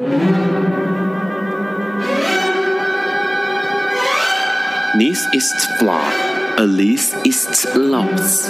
This is flaw, A least is loves。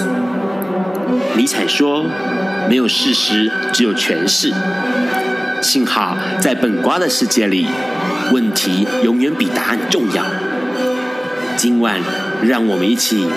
尼采说：“没有事实，只有诠释。”幸好在本瓜的世界里，问题永远比答案重要。今晚，让我们一起。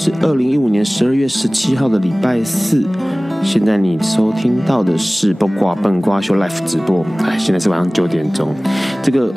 是二零一五年十二月十七号的礼拜四。现在你收听到的是不挂笨瓜秀 Life 直播。哎，现在是晚上九点钟。这个，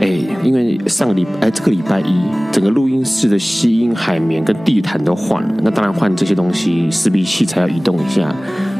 哎，因为上个礼哎，这个礼拜一，整个录音室的吸音海绵跟地毯都换了。那当然换这些东西，势必器材要移动一下。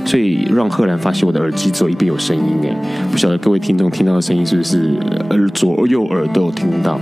所以让赫然发现我的耳机只有一边有声音。哎，不晓得各位听众听到的声音是不是耳左右耳都有听到？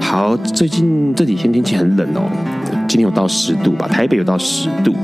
好，最近这几天天气很冷哦，今天有到十度吧，台北有到十度，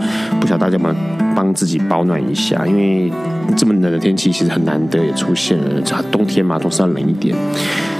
不晓得大家有没有帮自己保暖一下，因为这么冷的天气其实很难得也出现了，冬天嘛总是要冷一点。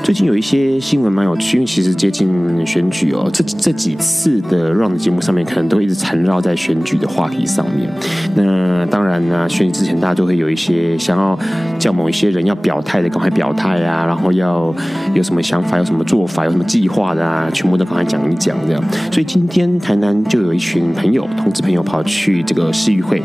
最近有一些新闻蛮有趣，因为其实接近选举哦，这这几次的 round 节目上面可能都一直缠绕在选举的话题上面。那当然呢，选举之前大家都会有一些想要叫某一些人要表态的，赶快表态啊，然后要有什么想法、有什么做法、有什么计划。的啊，全部都赶快讲一讲这样。所以今天台南就有一群朋友，同志朋友跑去这个市议会，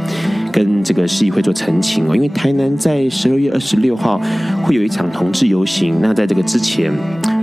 跟这个市议会做陈情哦。因为台南在十二月二十六号会有一场同志游行，那在这个之前，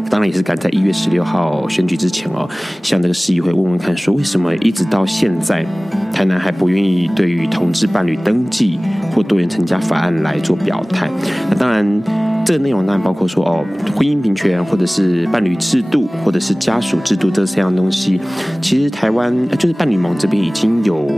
当然也是赶在一月十六号选举之前哦，向这个市议会问问看，说为什么一直到现在台南还不愿意对于同志伴侣登记或多元成家法案来做表态？那当然。这个内容当然包括说哦，婚姻平权，或者是伴侣制度，或者是家属制度这三样东西。其实台湾就是伴侣盟这边已经有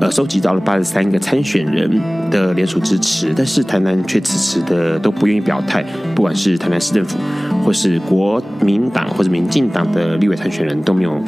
呃收集到了八十三个参选人的联署支持，但是台南却迟迟的都不愿意表态，不管是台南市政府，或是国民党或者民进党的立委参选人都没有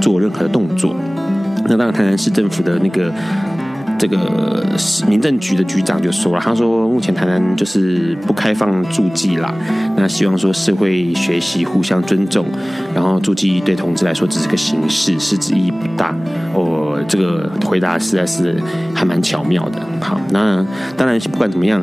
做任何的动作。那当然，台南市政府的那个。这个民政局的局长就说了，他说目前台南就是不开放注记啦，那希望说社会学习互相尊重，然后注记对同志来说只是个形式，实质意义不大。哦，这个回答实在是还蛮巧妙的。好，那当然不管怎么样，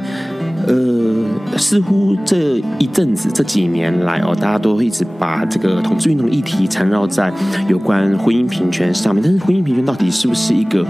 呃，似乎这一阵子这几年来哦，大家都会一直把这个同志运动议题缠绕在有关婚姻平权上面，但是婚姻平权到底是不是一个？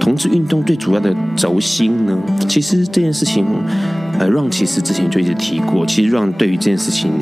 同志运动最主要的轴心呢，其实这件事情，呃，Ron 其实之前就一直提过，其实 Ron 对于这件事情。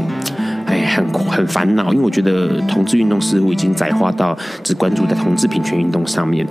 很很烦恼，因为我觉得同志运动似乎已经窄化到只关注在同志平权运动上面，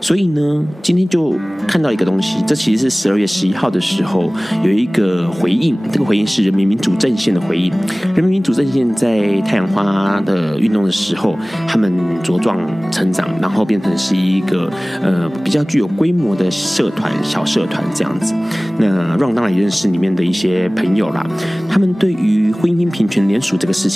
所以呢，今天就看到一个东西，这其实是十二月十一号的时候有一个回应，这个回应是人民民主阵线的回应。人民民主阵线在太阳花的运动的时候，他们茁壮成长，然后变成是一个呃比较具有规模的社团，小社团这样子。那 Ron 当然也认识里面的一些朋友啦，他们对于婚姻平权联署。这个事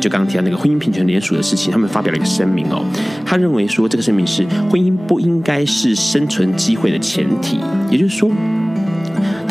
就刚刚提到那个婚姻平权联署的事情，他们发表了一个声明哦。他认为说，这个声明是婚姻不应该是生存机会的前提，也就是说，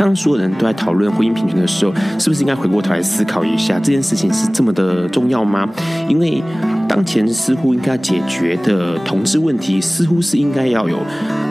当所有人都在讨论婚姻平权的时候，是不是应该回过头来思考一下，这件事情是这么的重要吗？因为当前似乎应该解决的同志问题，似乎是应该要有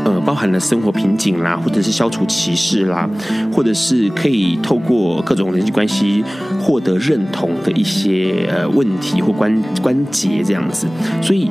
呃包含了生活瓶颈啦，或者是消除歧视啦，或者是可以透过各种人际关系获得认同的一些呃问题或关关节这样子，所以。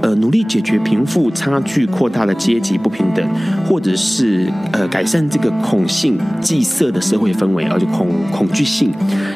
呃，努力解决贫富差距扩大的阶级不平等，或者是呃改善这个恐性忌色的社会氛围，而且恐恐惧性，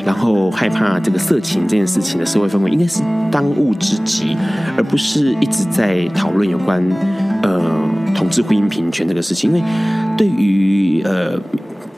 然后害怕这个色情这件事情的社会氛围，应该是当务之急，而不是一直在讨论有关呃同志婚姻平权这个事情。因为对于呃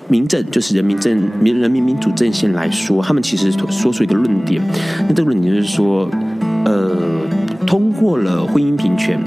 民政，就是人民政民人民民主阵线来说，他们其实说出一个论点，那这个论点就是说，呃。通过了婚姻平权，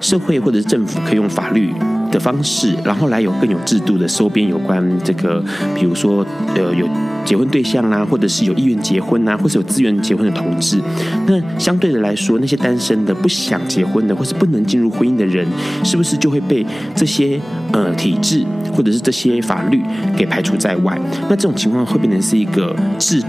社会或者是政府可以用法律的方式，然后来有更有制度的收编有关这个，比如说呃有结婚对象啊，或者是有意愿结婚啊，或是有资源结婚的同志。那相对的来说，那些单身的不想结婚的，或是不能进入婚姻的人，是不是就会被这些呃体制或者是这些法律给排除在外？那这种情况会变成是一个制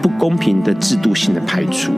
不公平的制度性的排除。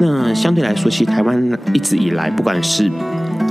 那相对来说，其实台湾一直以来，不管是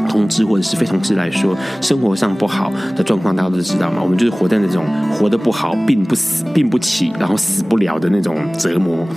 同志或者是非同志来说，生活上不好的状况，大家都知道嘛。我们就是活在那种活得不好，病不死，病不起，然后死不了的那种折磨。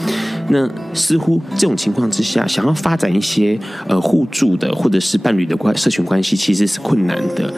那似乎这种情况之下，想要发展一些呃互助的或者是伴侣的关社群关系，其实是困难的。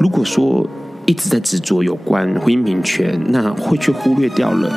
如果说一直在执着有关婚姻平权，那会去忽略掉了。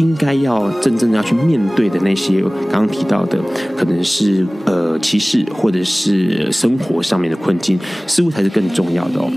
应该要真正要去面对的那些刚刚提到的，可能是呃歧视或者是生活上面的困境，似乎才是更重要的哦。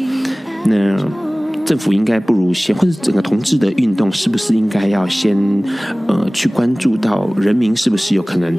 那政府应该不如先，或者整个同志的运动是不是应该要先呃去关注到人民是不是有可能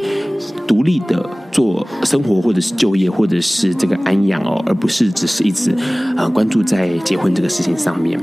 独立的做生活，或者是就业，或者是这个安养哦，而不是只是一直呃关注在结婚这个事情上面。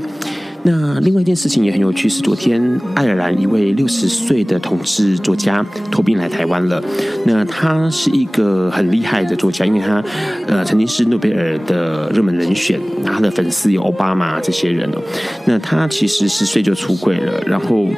那另外一件事情也很有趣，是昨天爱尔兰一位六十岁的同志作家托宾来台湾了。那他是一个很厉害的作家，因为他呃曾经是诺贝尔的热门人选，他的粉丝有奥巴马这些人哦。那他其实十岁就出柜了，然后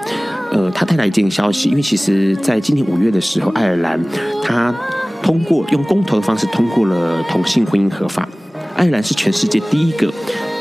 呃他带来一件消息，因为其实在今年五月的时候，爱尔兰他通过用公投的方式通过了同性婚姻合法。爱尔兰是全世界第一个。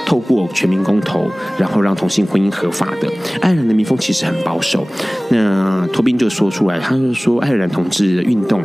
透过全民公投，然后让同性婚姻合法的。爱尔兰的民风其实很保守。那托宾就说出来，他就说爱尔兰同志的运动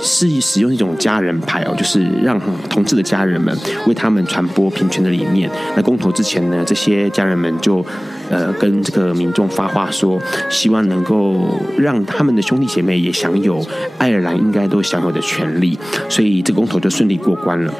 是使用一种家人牌哦，就是让同志的家人们为他们传播平权的理念。那公投之前呢，这些家人们就呃跟这个民众发话说，希望能够让他们的兄弟姐妹也享有爱尔兰应该都享有的权利。所以这公投就顺利过关了。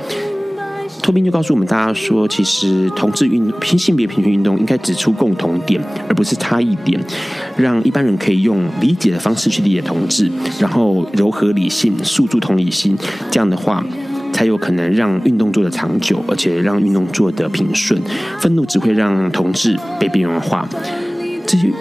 托宾就告诉我们大家说，其实同志运拼性别平权运动应该指出共同点，而不是差异点，让一般人可以用理解的方式去理解同志，然后柔和理性，诉诸同理心，这样的话才有可能让运动做得长久，而且让运动做得平顺。愤怒只会让同志被边缘化。这些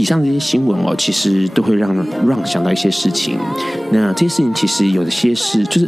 以上这些新闻哦，其实都会让让想到一些事情。那这些事情其实有些是就是。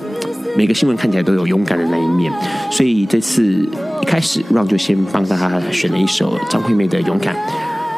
每个新闻看起来都有勇敢的那一面，所以这次一开始，Ron 就先帮大家选了一首张惠妹的《勇敢》，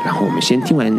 然后我们先听完《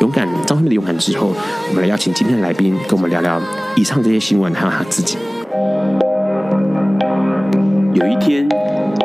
勇敢》张惠妹的《勇敢》之后，我们来邀请今天的来宾跟我们聊聊以上这些新闻，还有他自己。有一天，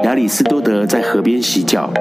亚里斯多德在河边洗脚，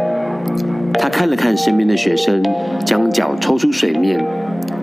他看了看身边的学生，将脚抽出水面，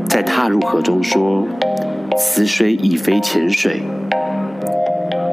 再踏入河中，说：“此水已非浅水。”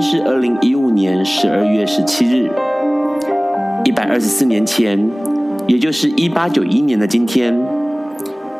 是二零一五年十二月十七日，一百二十四年前，也就是一八九一年的今天，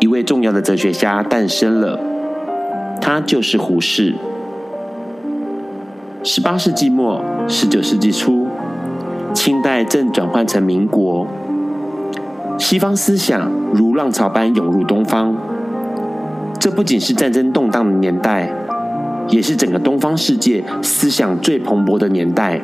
一位重要的哲学家诞生了，他就是胡适。十八世纪末，十九世纪初，清代正转换成民国，西方思想如浪潮般涌入东方，这不仅是战争动荡的年代。也是整个东方世界思想最蓬勃的年代。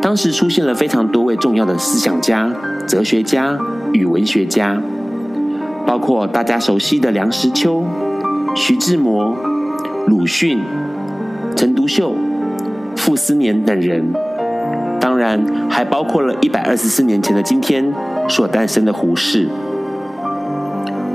当时出现了非常多位重要的思想家、哲学家与文学家，包括大家熟悉的梁实秋、徐志摩、鲁迅、陈独秀、傅斯年等人。当然，还包括了一百二十四年前的今天所诞生的胡适。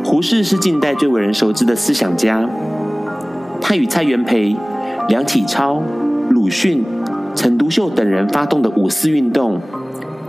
胡适是近代最为人熟知的思想家。他与蔡元培、梁启超、鲁迅、陈独秀等人发动的五四运动，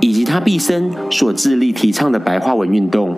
以及他毕生所致力提倡的白话文运动，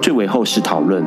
最为后世讨论。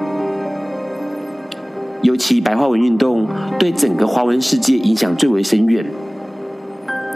尤其白话文运动对整个华文世界影响最为深远。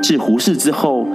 自胡适之后，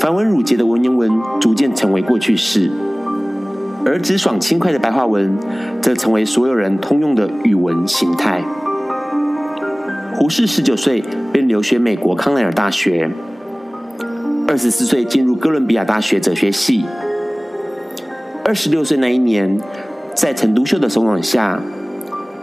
繁文缛节的文言文逐渐成为过去式，而直爽轻快的白话文则成为所有人通用的语文形态。胡适十九岁便留学美国康奈尔大学，二十四岁进入哥伦比亚大学哲学系。二十六岁那一年，在陈独秀的怂恿下，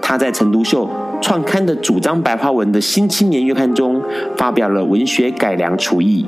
他在陈独秀创刊的主张白话文的《新青年月刊》中发表了文学改良刍议，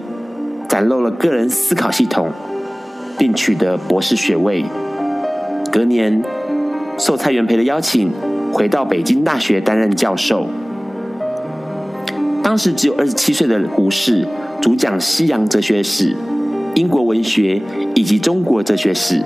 展露了个人思考系统，并取得博士学位。隔年，受蔡元培的邀请，回到北京大学担任教授。当时只有二十七岁的胡适，主讲西洋哲学史、英国文学以及中国哲学史。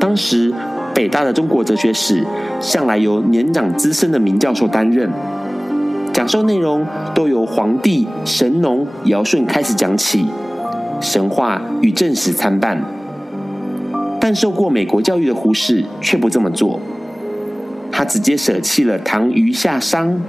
当时。北大的中国哲学史向来由年长资深的名教授担任，讲授内容都由黄帝、神农、尧舜开始讲起，神话与正史参半。但受过美国教育的胡适却不这么做，他直接舍弃了唐虞夏商，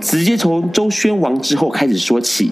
直接从周宣王之后开始说起，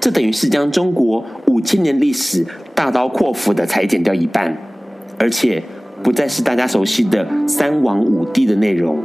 这等于是将中国五千年历史大刀阔斧的裁剪掉一半，而且。不再是大家熟悉的三王五帝的内容。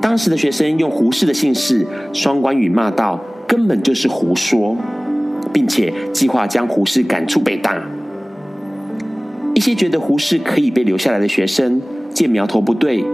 当时的学生用胡适的姓氏双关语骂道：“根本就是胡说，并且计划将胡适赶出北大。”一些觉得胡适可以被留下来的学生见苗头不对，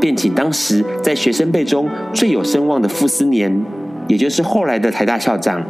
便请当时在学生辈中最有声望的傅斯年，也就是后来的台大校长。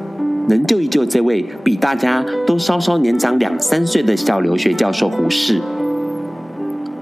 能救一救这位比大家都稍稍年长两三岁的小留学教授胡适。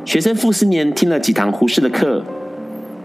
学生傅斯年听了几堂胡适的课，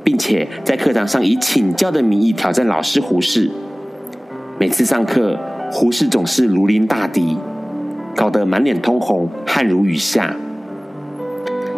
并且在课堂上以请教的名义挑战老师胡适。每次上课，胡适总是如临大敌，搞得满脸通红，汗如雨下。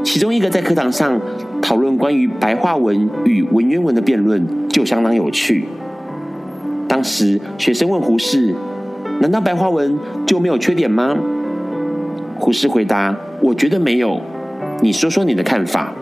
其中一个在课堂上讨论关于白话文与文言文的辩论，就相当有趣。当时学生问胡适：“难道白话文就没有缺点吗？”胡适回答：“我觉得没有，你说说你的看法。”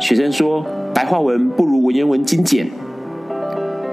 学生说：“白话文不如文言文精简，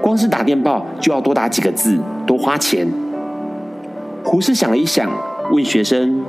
光是打电报就要多打几个字，多花钱。”胡适想了一想，问学生：“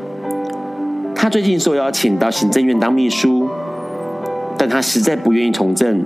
他最近受邀请到行政院当秘书，但他实在不愿意从政。”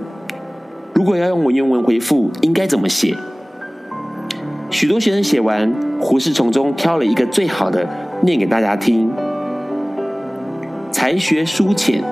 如果要用文言文回复，应该怎么写？许多学生写完，胡适从中挑了一个最好的，念给大家听：才学疏浅，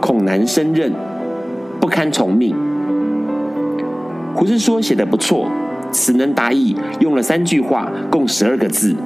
恐难胜任，不堪从命。胡适说写得不错，词能达意，用了三句话，共十二个字。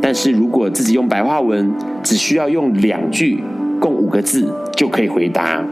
但是如果自己用白话文，只需要用两句，共五个字就可以回答，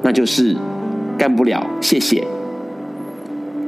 那就是。干不了，谢谢。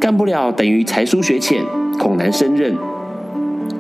干不了等于才疏学浅，恐难胜任。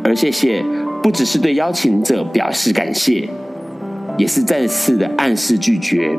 而谢谢不只是对邀请者表示感谢，也是再次的暗示拒绝。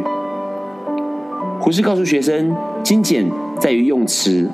胡适告诉学生，精简在于用词，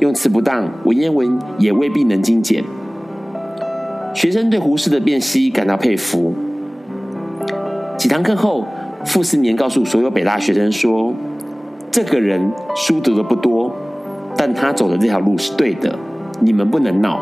用词不当，文言文也未必能精简。学生对胡适的辨析感到佩服。几堂课后，傅斯年告诉所有北大学生说。这个人书读的不多，但他走的这条路是对的，你们不能闹。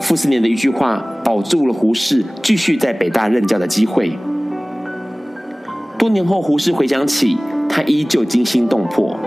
傅斯年的一句话保住了胡适继续在北大任教的机会。多年后，胡适回想起，他依旧惊心动魄，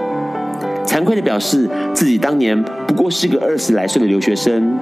惭愧地表示自己当年不过是个二十来岁的留学生，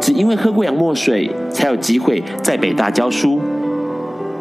只因为喝过洋墨水，才有机会在北大教书。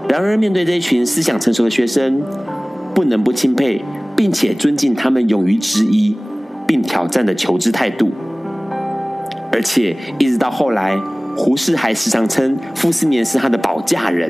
然而，面对这群思想成熟的学生，不能不钦佩。并且尊敬他们勇于质疑并挑战的求知态度，而且一直到后来，胡适还时常称傅斯年是他的保驾人。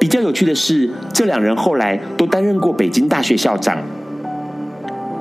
比较有趣的是，这两人后来都担任过北京大学校长。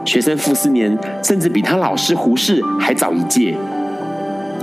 学生傅斯年甚至比他老师胡适还早一届，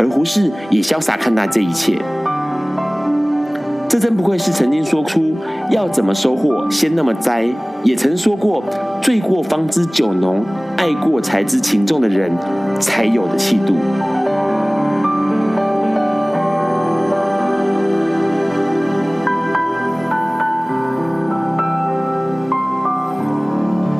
而胡适也潇洒看待这一切。这真不愧是曾经说出“要怎么收获，先那么栽”，也曾说过“醉过方知酒浓，爱过才知情重”的人才有的气度。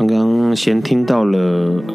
刚刚先听到了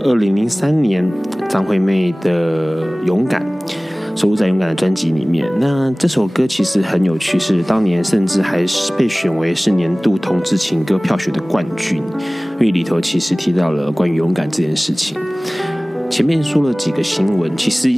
二零零三年张惠妹的《勇敢》，收录在《勇敢》的专辑里面。那这首歌其实很有趣，是当年甚至还是被选为是年度同志情歌票选的冠军，因为里头其实提到了关于勇敢这件事情。前面说了几个新闻，其实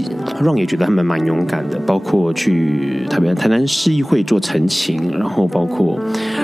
Ron 也觉得他们蛮勇敢的，包括去台北台南市议会做澄清，然后包括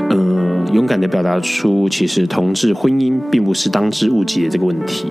呃勇敢的表达出其实同志婚姻并不是当之无忌的这个问题。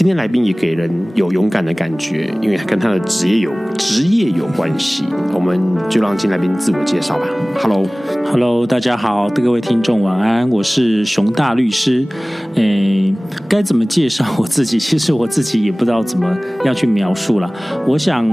今天来宾也给人有勇敢的感觉，因为跟他的职业有职业有关系。我们就让今来宾自我介绍吧。Hello，Hello，大家好，各位听众晚安，我是熊大律师。诶，该怎么介绍我自己？其实我自己也不知道怎么要去描述了。我想。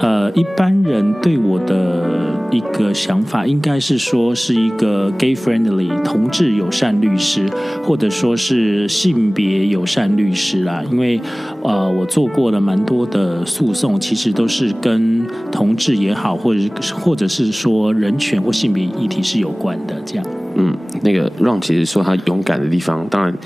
呃，一般人对我的一个想法，应该是说是一个 gay friendly 同志友善律师，或者说是性别友善律师啦。因为呃，我做过了蛮多的诉讼，其实都是跟同志也好，或者或者是说人权或性别议题是有关的。这样，嗯，那个 Ron 其实说他勇敢的地方，当然。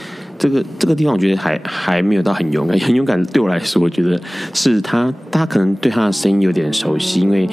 这个这个地方，我觉得还还没有到很勇敢，很勇敢。对我来说，我觉得是他，大家可能对他的声音有点熟悉，因为，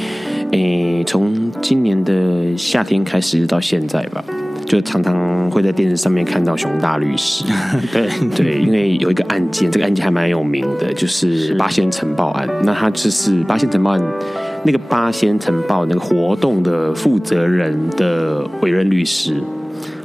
诶，从今年的夏天开始到现在吧，就常常会在电视上面看到熊大律师。对对，因为有一个案件，这个案件还蛮有名的，就是八仙城爆案。那他就是八仙城爆案那个八仙城爆那个活动的负责人的委任律师，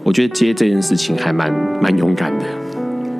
我觉得接这件事情还蛮蛮勇敢的。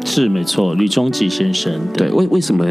是没错，吕中吉先生。对，为为什么？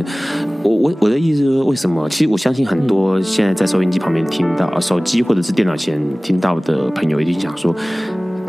我我我的意思是说，为什么？其实我相信很多现在在收音机旁边听到、嗯、手机或者是电脑前听到的朋友，一定想说，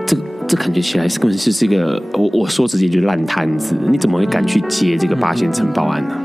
这这感觉起来是根本就是一个，我我说直接就烂摊子。你怎么会敢去接这个八仙城报案呢？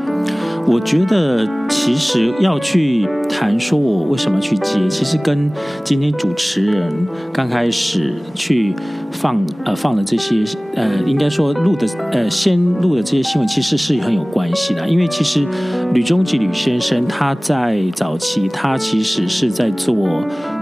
我觉得其实要去谈说我为什么去接，其实跟今天主持人刚开始去放呃放的这些呃应该说录的呃先录的这些新闻，其实是很有关系的。因为其实吕中吉吕先生他在早期他其实是在做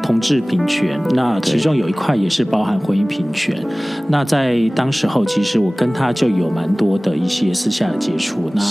同志平权，那其中有一块也是包含婚姻平权。那在当时候，其实我跟他就有蛮多的一些私下的接触，那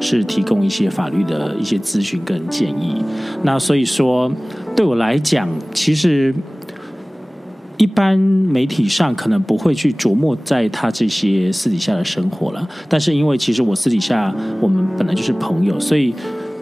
是提供一些。一些法律的一些咨询跟建议，那所以说对我来讲，其实一般媒体上可能不会去琢磨在他这些私底下的生活了。但是因为其实我私底下我们本来就是朋友，所以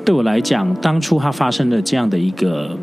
对我来讲，当初他发生的这样的一个。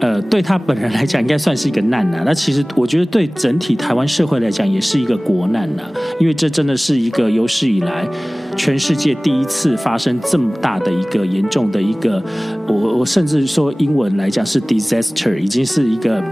呃，对他本人来讲，应该算是一个难呐。那其实我觉得，对整体台湾社会来讲，也是一个国难呐。因为这真的是一个有史以来全世界第一次发生这么大的一个严重的一个，我我甚至说英文来讲是 disaster，已经是一个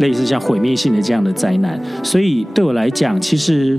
类似像毁灭性的这样的灾难。所以对我来讲，其实。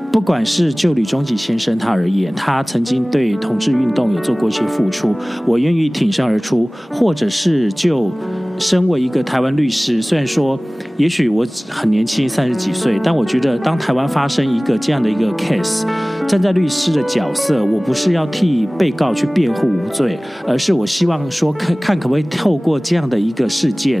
不管是就吕中吉先生他而言，他曾经对同志运动有做过一些付出，我愿意挺身而出；或者是就身为一个台湾律师，虽然说也许我很年轻，三十几岁，但我觉得当台湾发生一个这样的一个 case，站在律师的角色，我不是要替被告去辩护无罪，而是我希望说看看可不可以透过这样的一个事件，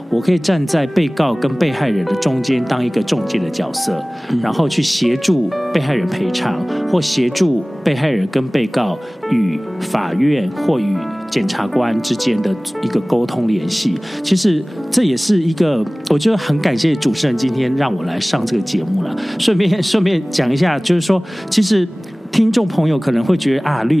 我可以站在被告跟被害人的中间，当一个中介的角色，然后去协助。被害人赔偿，或协助被害人跟被告与法院或与检察官之间的一个沟通联系。其实这也是一个，我觉得很感谢主持人今天让我来上这个节目了。顺便 顺便讲一下，就是说，其实听众朋友可能会觉得啊，律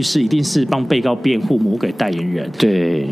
师一定是帮被告辩护、魔鬼代言人。对，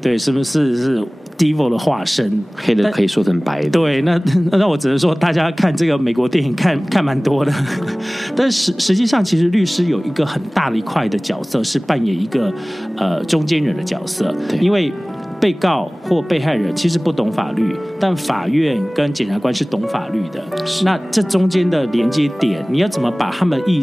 对，是不是是？Devil 的化身，黑的可以说成白的。对，那 那我只能说，大家看这个美国电影看看蛮多的。但实实际上，其实律师有一个很大的一块的角色，是扮演一个呃中间人的角色。对，因为被告或被害人其实不懂法律，但法院跟检察官是懂法律的。那这中间的连接点，你要怎么把他们的意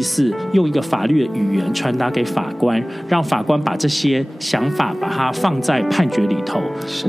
思用一个法律的语言传达给法官，让法官把这些想法把它放在判决里头？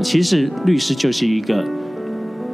其实律师就是一个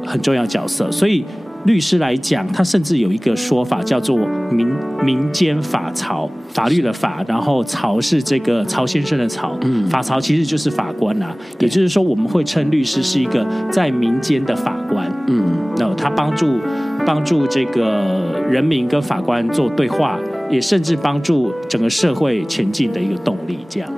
很重要角色，所以。律师来讲，他甚至有一个说法叫做民民间法曹，法律的法，然后曹是这个曹先生的曹，嗯，法曹其实就是法官呐、啊。也就是说，我们会称律师是一个在民间的法官，嗯，那他帮助帮助这个人民跟法官做对话。也甚至帮助整个社会前进的一个动力，这样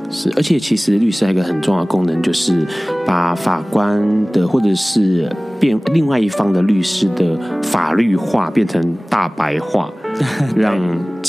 是。而且其实律师还有一个很重要的功能，就是把法官的或者是变另外一方的律师的法律化变成大白话。让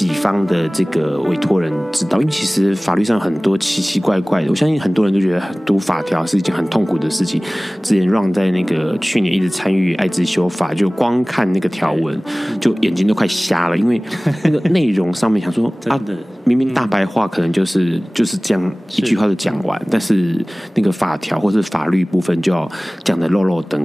己方的这个委托人知道，因为其实法律上很多奇奇怪怪的，我相信很多人都觉得读法条是一件很痛苦的事情。之前让在那个去年一直参与艾滋修法，就光看那个条文，就眼睛都快瞎了，因为那个内容上面想说啊，明明大白话可能就是就是这样一句话就讲完，但是那个法条或是法律部分就要讲的落落长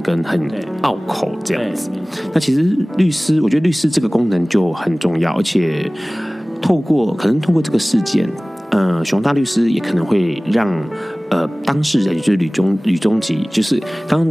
跟很拗口这样子。那其实律师，我觉得律师这个功能就很。重要，而且透过可能透过这个事件，呃，熊大律师也可能会让呃当事人，也就是吕中吕中吉，就是刚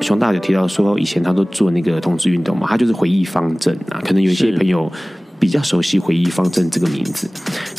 熊大有提到说，以前他都做那个同志运动嘛，他就是回忆方阵啊，可能有一些朋友比较熟悉回忆方阵这个名字。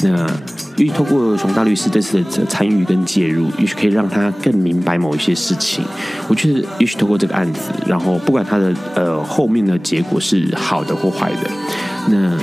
那因为透过熊大律师这次的参与跟介入，也许可以让他更明白某一些事情。我觉得也许透过这个案子，然后不管他的呃后面的结果是好的或坏的。那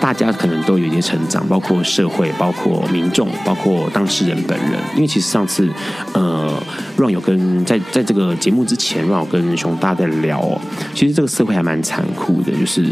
大家可能都有一些成长，包括社会，包括民众，包括当事人本人。因为其实上次，呃，Ron 有跟在在这个节目之前，Ron 有跟熊大在聊哦，其实这个社会还蛮残酷的，就是。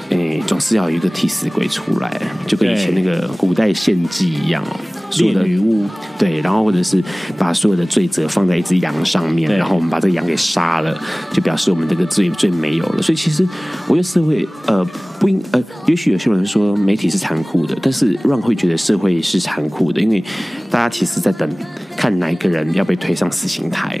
诶，总是要有一个替死鬼出来，就跟以前那个古代献祭一样哦。所有的女巫对，然后或者是把所有的罪责放在一只羊上面，然后我们把这个羊给杀了，就表示我们这个罪罪没有了。所以其实我觉得社会呃不应呃，也许有些人说媒体是残酷的，但是让会觉得社会是残酷的，因为大家其实在等看哪一个人要被推上死刑台，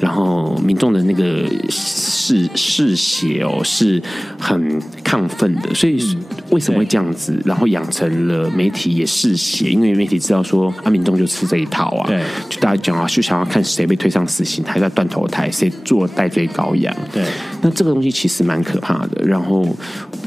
然后民众的那个嗜嗜血哦是很亢奋的，所以为什么会这样子？然后养成了媒体也嗜血，因为媒体知道说。说啊，民众就吃这一套啊，对，就大家讲啊，就想要看谁被推上死刑台，在断头台，谁做戴罪羔羊。对，那这个东西其实蛮可怕的。然后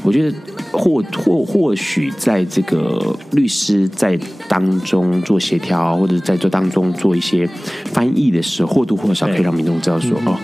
我觉得或或或许在这个律师在当中做协调，或者在这当中做一些翻译的时候，或多或少可以让民众知道说，哦，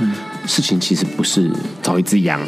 事情其实不是找一只羊，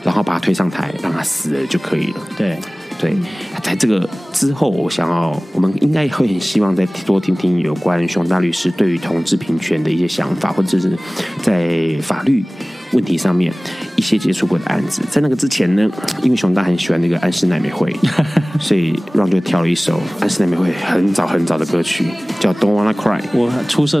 然后把它推上台，让它死了就可以了。对。对，在这个之后，我想要，我们应该会很希望再多听听有关熊大律师对于同志平权的一些想法，或者是在法律问题上面一些接触过的案子。在那个之前呢，因为熊大很喜欢那个安室奈美惠，所以 Ron 就挑了一首安室奈美惠很早很早的歌曲，叫《Don't Wanna Cry》。我出生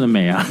的美啊，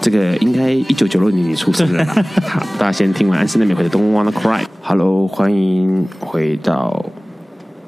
这个应该一九九六年你出生了吧？好，大家先听完安室奈美惠的《Don't Wanna Cry》。Hello，欢迎回到。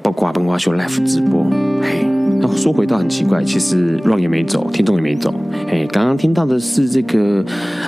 八卦笨瓜秀 Live 直播，嘿，那说回到很奇怪，其实 Ron 也没走，听众也没走，嘿，刚刚听到的是这个，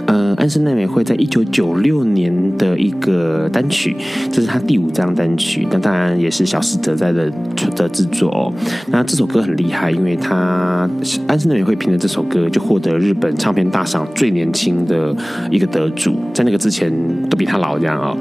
呃，安室奈美惠在一九九六年的一个单曲，这是他第五张单曲，那当然也是小室哲哉的的制作哦。那这首歌很厉害，因为他安室奈美惠凭着这首歌就获得日本唱片大赏最年轻的一个得主，在那个之前都比他老这样啊、哦。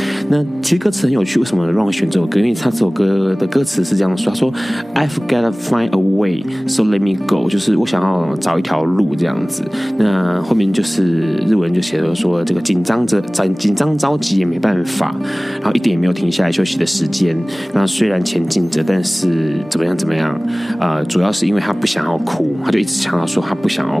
那其实歌词很有趣，为什么 Ron 选这首歌？因为他这首歌的歌。词是这样说：“他说，I've gotta find a way, so let me go。就是我想要找一条路这样子。那后面就是日文就写了说，这个紧张着，紧紧张着急也没办法，然后一点也没有停下来休息的时间。那虽然前进着，但是怎么样怎么样？呃，主要是因为他不想要哭，他就一直强调说他不想要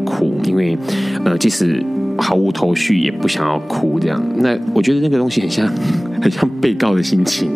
哭，因为呃，即使。”毫无头绪，也不想要哭，这样。那我觉得那个东西很像，很像被告的心情，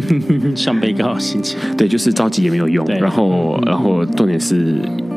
像被告的心情。对，就是着急也没有用。然后，然后重点是，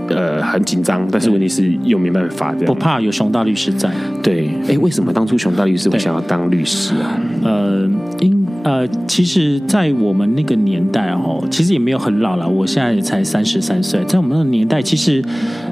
呃，很紧张，但是问题是又没办法。不怕有熊大律师在。对，哎，为什么当初熊大律师会想要当律师啊？呃，因呃，其实，在我们那个年代哦，其实也没有很老了。我现在也才三十三岁，在我们那个年代，其实，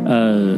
呃。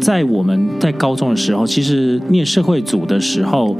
在我们在高中的时候，其实念社会组的时候。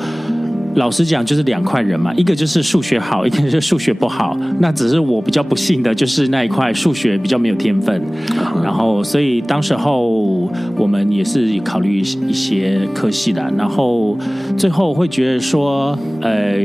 老实讲，就是两块人嘛，一个就是数学好，一个就是数学不好。那只是我比较不幸的，就是那一块数学比较没有天分。然后，所以当时候我们也是考虑一些科系的。然后最后会觉得说，呃，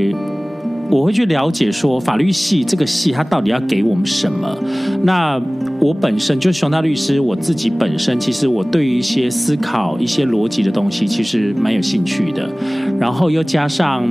我会去了解说，法律系这个系它到底要给我们什么？那。我本身就是熊大律师，我自己本身其实我对于一些思考、一些逻辑的东西，其实蛮有兴趣的。然后又加上，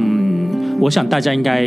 我想大家应该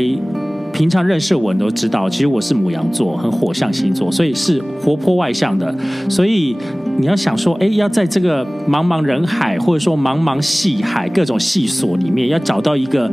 平常认识我都知道，其实我是母羊座，很火象星座，所以是活泼外向的。所以你要想说，哎，要在这个茫茫人海，或者说茫茫戏海各种戏所里面，要找到一个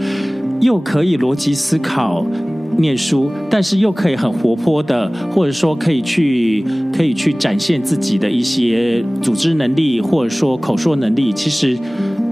又可以逻辑思考。念书，但是又可以很活泼的，或者说可以去可以去展现自己的一些组织能力，或者说口说能力，其实。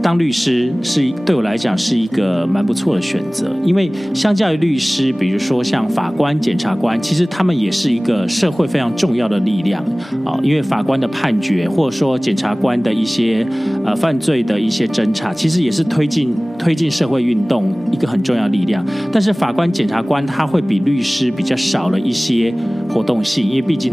当律师是对我来讲是一个蛮不错的选择，因为相较于律师，比如说像法官、检察官，其实他们也是一个社会非常重要的力量啊。因为法官的判决，或者说检察官的一些呃犯罪的一些侦查，其实也是推进推进社会运动一个很重要的力量。但是法官、检察官他会比律师比较少了一些活动性，因为毕竟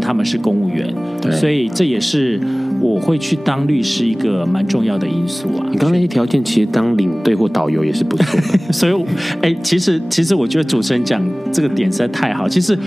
他们是公务员，对，所以这也是。我会去当律师，一个蛮重要的因素啊。那条件，其实当领队或导游也是不错的。所以，哎，其实其实我觉得主持人讲这个点实在太好。其实。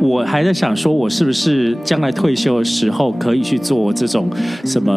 我还在想说，我是不是将来退休的时候可以去做这种什么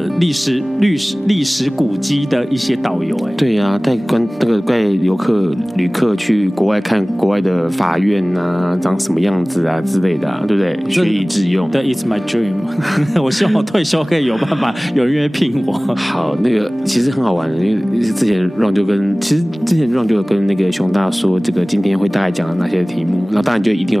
历史、历史、历史古迹的一些导游？哎，对呀、啊，带观那个带游客、旅客去国外看国外的法院啊，长什么样子啊之类的、啊，对不对？学以致用。对，It's my dream。我希望我退休可以有办法有人愿意聘我。好，那个其实很好玩的，因为之前 Ron 就跟其实之前 Ron 就跟那个熊大说，这个今天会大概讲的哪些题目，那当然就一定有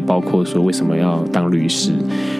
包括说。为什么要当律师？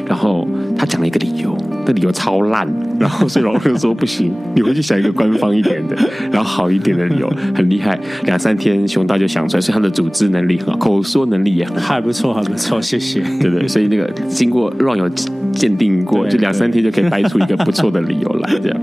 然后他讲了一个理由，那理由超烂。然后所以老师说不行，你回去想一个官方一点的，然后好一点的理由，很厉害。两三天熊大就想出来，所以他的组织能力很好，口说能力也很好，还不错，还不错，谢谢。对对？所以那个经过让有鉴定过，就两三天就可以掰出一个不错的理由来，这样。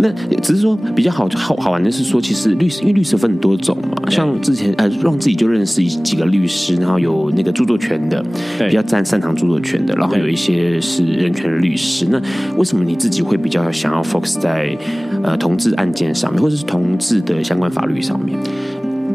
那只是说比较好好好玩的是说，其实律师因为律师分很多种嘛，像之前呃让自己就认识几个律师，然后有那个著作权的，比较擅擅长著作权的，然后有一些是人权的律师。那为什么你自己会比比较想要 focus 在呃同志案件上面，或者是同志的相关法律上面？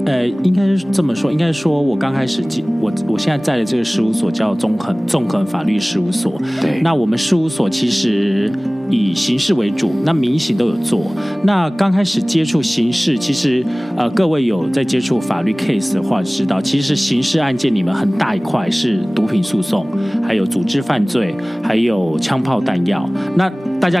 呃，应该是这么说，应该说我刚开始进我我现在在的这个事务所叫综合综合法律事务所。对，那我们事务所其实以刑事为主，那民刑都有做。那刚开始接触刑事，其实呃各位有在接触法律 case 的话，知道其实刑事案件里面很大一块是毒品诉讼，还有组织犯罪，还有枪炮弹药。那大家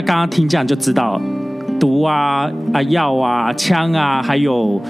刚刚听这样就知道，毒啊啊药啊枪啊，还有。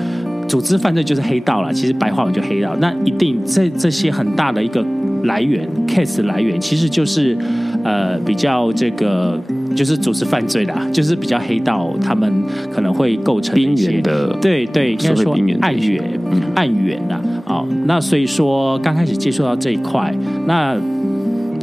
组织犯罪就是黑道了，其实白话文就黑道。那一定这这些很大的一个来源，case 来源其实就是呃比较这个就是组织犯罪的，就是比较黑道，他们可能会构成边缘的，对对，应该说暗源暗源呐。哦，那所以说刚开始接触到这一块，那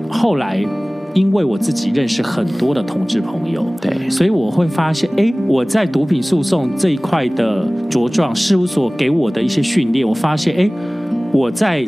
后来。因为我自己认识很多的同志朋友，对，所以我会发现，哎，我在毒品诉讼这一块的茁壮，事务所给我的一些训练，我发现，哎，我在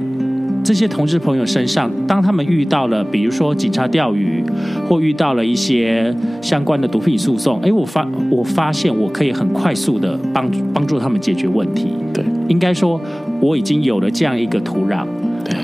这些同志朋友身上，当他们遇到了，比如说警察钓鱼，或遇到了一些相关的毒品诉讼，哎，我发我发现我可以很快速的帮帮助他们解决问题。对，应该说我已经有了这样一个土壤。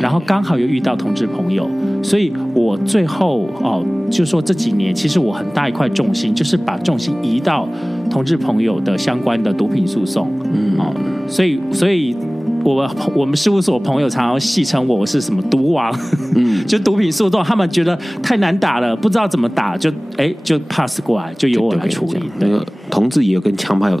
然后刚好又遇到同志朋友，所以我最后哦，就说这几年其实我很大一块重心就是把重心移到同志朋友的相关的毒品诉讼，嗯，哦，所以所以。我我们事务所朋友常常戏称我是什么毒王，嗯，就毒品诉讼，他们觉得太难打了，不知道怎么打，就哎就 pass 过来，就由我来处理。那个同志也有跟枪炮有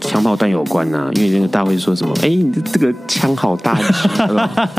枪炮弹有关呐、啊，因为那个大卫说什么，哎，你的这个枪好大，好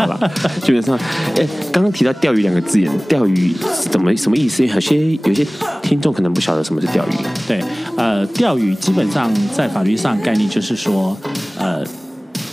吧，基本上，哎，刚刚提到钓鱼两个字眼，钓鱼怎么什么意思？因为有些有些听众可能不晓得什么是钓鱼。对，呃，钓鱼基本上在法律上概念就是说，呃。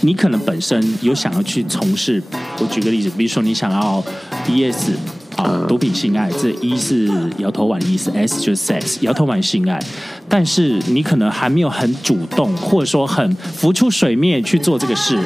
你可能本身有想要去从事，我举个例子，比如说你想要 BS 啊，毒品性爱，这一是摇头丸的意思，S 就是 sex，摇头丸性爱。但是你可能还没有很主动，或者说很浮出水面去做这个事。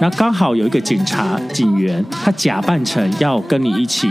那刚好有一个警察警员，他假扮成要跟你一起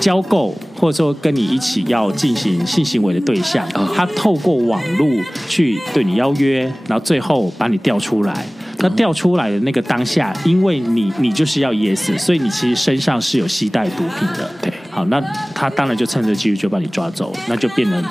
交购，或者说跟你一起要进行性行为的对象，他透过网络去对你邀约，然后最后把你调出来。那掉出来的那个当下，因为你你就是要噎死所以你其实身上是有携带毒品的。对，好，那他当然就趁着机会就把你抓走，那就变成。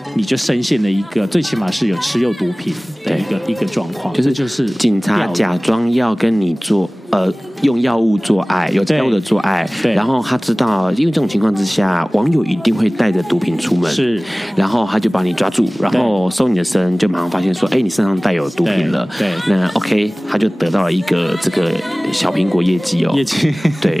你就深陷了一个，最起码是有持有毒品的一个一个状况，就是就是警察假装要跟你做呃用药物做爱，有药物的做爱，对，然后他知道，因为这种情况之下，网友一定会带着毒品出门，是，然后他就把你抓住，然后搜你的身，就马上发现说，哎，你身上带有毒品了，对，对。那 OK，他就得到了一个这个小苹果业绩哦，业绩，对，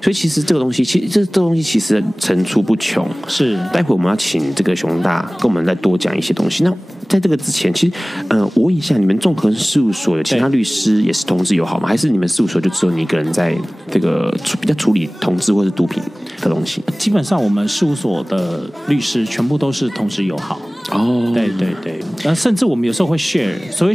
所以其实这个东西，其实这这东西其实层出不穷，是，待会我们要请这个熊大跟我们再多讲一些东西。那在这个之前，其实，呃，我问一下，你们综合事务所有其他律师也是同志友好吗？还是你们事务所就只有你一个人在这个处比较处理同志或者毒品的东西？基本上，我们事务所的律师全部都是同志友好。哦，对对对，那甚至我们有时候会 share，所谓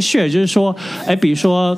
share 就是说，哎，比如说。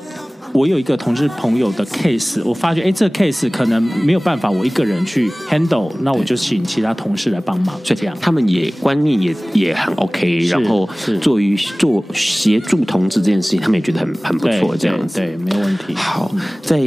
我有一个同事朋友的 case，我发觉哎，这个 case 可能没有办法我一个人去 handle，那我就请其他同事来帮忙，是这样。他们也观念也也很 OK，然后做于做协助同志这件事情，他们也觉得很很不错，这样子对，对，没有问题。好，在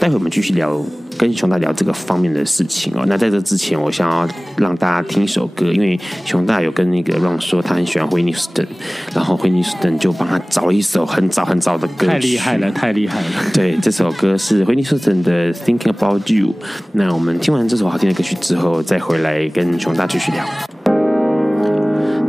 待会我们继续聊。跟熊大聊这个方面的事情哦。那在这之前，我想要让大家听一首歌，因为熊大有跟那个 Ron 说他很喜欢惠妮休斯顿，然后惠妮休斯顿就帮他找了一首很早很早的歌，太厉害了，太厉害了。对，这首歌是惠妮休斯顿的《Thinking About You》。那我们听完这首好听的歌曲之后，再回来跟熊大继续聊。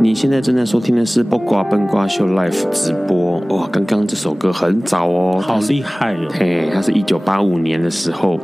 你现在正在收听的是《八卦笨瓜秀》Live 直播哇！刚刚这首歌很早哦，好厉害哦！嘿，它是一九八五年的时候，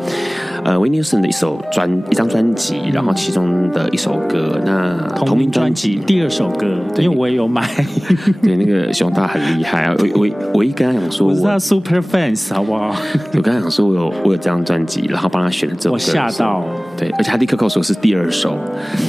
呃，惠妮休斯顿的一首专一张专辑，然后其中的一首歌，那同名专辑第二首歌，因为我也有买。对，那个熊大很厉害啊！我我我一跟他讲说，我是他 super fans，好不好？我跟他讲说，我有我有这张专辑，然后帮他选了这首歌，我吓到。对，而且他立刻跟我说是第二首，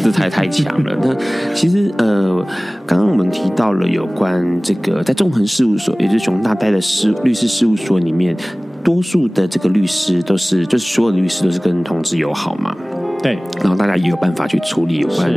这太太强了。那其实呃。刚刚我们提到了有关这个，在纵横事务所，也就是熊大待的事律师事务所里面，多数的这个律师都是，就是所有的律师都是跟同志友好嘛。对，然后大家也有办法去处理有关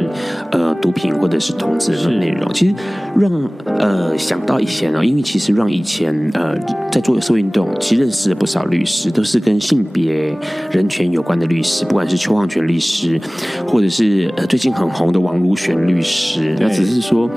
呃毒品或者是同志的内容。其实让呃想到以前哦，因为其实让以前呃在做社会运动，其实认识了不少律师，都是跟性别人权有关的律师，不管是邱望全律师，或者是呃最近很红的王如玄律师。那只是说，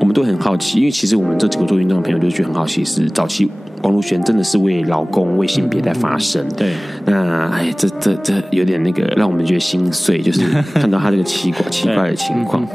我们都很好奇，因为其实我们这几个做运动的朋友就觉得很好奇，是早期。王如轩真的是为老公、为性别在发声。对，那哎，这这这有点那个，让我们觉得心碎，就是 看到他这个奇怪奇怪的情况。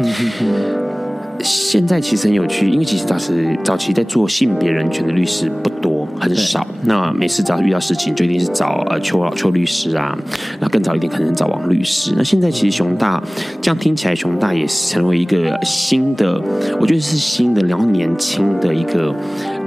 现在其实很有趣，因为其实当时早期在做性别人权的律师不多，很少。那每次只要遇到事情，就一定是找呃邱老邱律师啊。那更早一点，可能找王律师。那现在其实熊大这样听起来，熊大也是成为一个新的，我觉得是新的，然后年轻的一个。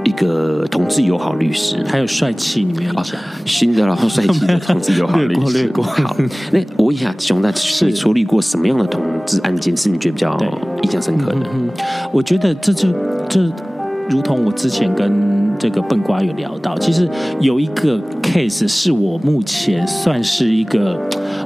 一个同志友好律师，还有帅气，你没有讲？新的然后帅气的同志友好律师，略过，略过。好，那我问一下熊大，是你处理过什么样的同志案件是你觉得比较印象深刻的？嗯，我觉得这就这。如同我之前跟这个笨瓜有聊到，其实有一个 case 是我目前算是一个，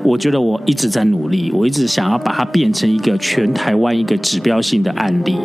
我觉得我一直在努力，我一直想要把它变成一个全台湾一个指标性的案例。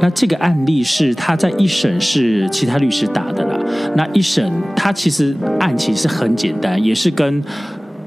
那这个案例是他在一审是其他律师打的啦，那一审他其实案情是很简单，也是跟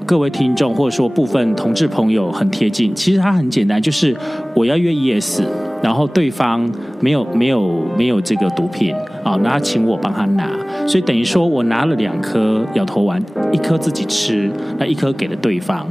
各位听众或者说部分同志朋友很贴近。其实它很简单，就是我要约 ES。然后对方没有没有没有这个毒品啊，那他请我帮他拿，所以等于说我拿了两颗摇头丸，一颗自己吃，那一颗给了对方。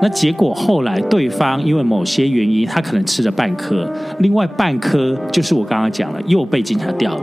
那结果后来对方因为某些原因，他可能吃了半颗，另外半颗就是我刚刚讲了，又被警察钓鱼，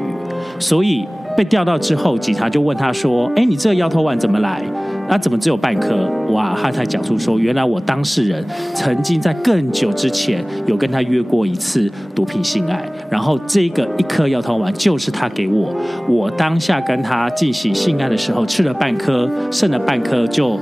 所以。被调到之后，警察就问他说：“哎，你这个摇头丸怎么来？那、啊、怎么只有半颗？”哇，他才讲出说：“原来我当事人曾经在更久之前有跟他约过一次毒品性爱，然后这个一颗药头丸就是他给我。我当下跟他进行性爱的时候吃了半颗，剩了半颗就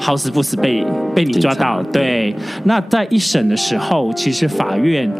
好死不死被被你抓到。对，那在一审的时候，其实法院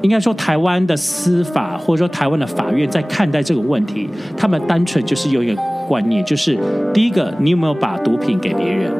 应该说台湾的司法或者说台湾的法院在看待这个问题，他们单纯就是有一个观念，就是第一个，你有没有把毒品给别人？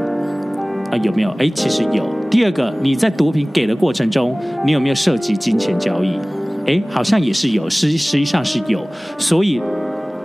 啊，有没有？哎，其实有。第二个，你在毒品给的过程中，你有没有涉及金钱交易？哎，好像也是有，实实际上是有。所以，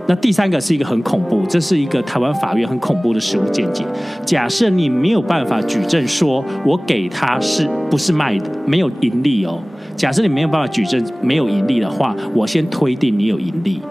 那第三个是一个很恐怖，这是一个台湾法院很恐怖的实务见解。假设你没有办法举证说我给他是不是卖的，没有盈利哦。假设你没有办法举证没有盈利的话，我先推定你有盈利。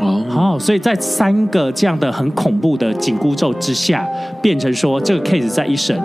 哦，好，所以在三个这样的很恐怖的紧箍咒之下，变成说这个 case 在一审。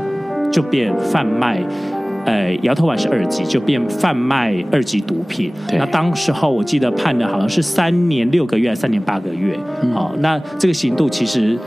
就变贩卖，呃，摇头丸是二级，就变贩卖二级毒品。那当时候我记得判的好像是三年六个月，三年八个月。好，那这个刑度其实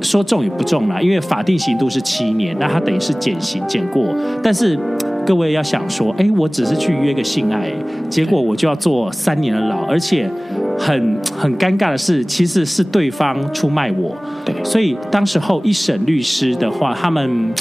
说重也不重啦，因为法定刑度是七年，那他等于是减刑减过。但是各位要想说，哎，我只是去约个性爱，结果我就要坐三年的牢，而且很很尴尬的是，其实是对方出卖我。对，所以当时候一审律师的话，他们。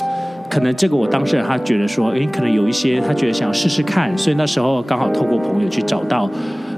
可能这个我当事人他觉得说，诶，可能有一些他觉得想试试看，所以那时候刚好透过朋友去找到，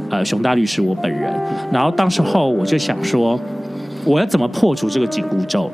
呃，熊大律师我本人，然后当时候我就想说，我要怎么破除这个紧箍咒？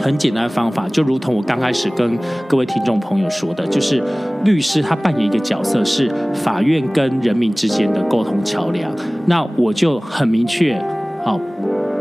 很简单的方法，就如同我刚开始跟各位听众朋友说的，就是律师他扮演一个角色，是法院跟人民之间的沟通桥梁。那我就很明确，好，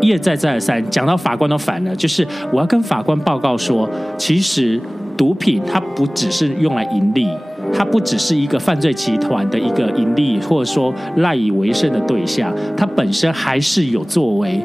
一而再再而三讲到法官都烦了，就是我要跟法官报告说，其实。毒品它不只是用来盈利，它不只是一个犯罪集团的一个盈利或者说赖以为生的对象，它本身还是有作为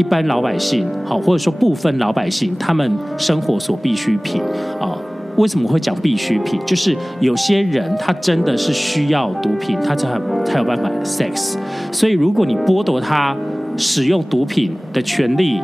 一般老百姓好，或者说部分老百姓他们生活所必需品啊。为什么会讲必需品？就是有些人他真的是需要毒品，他才才有办法 sex。所以如果你剥夺他使用毒品的权利，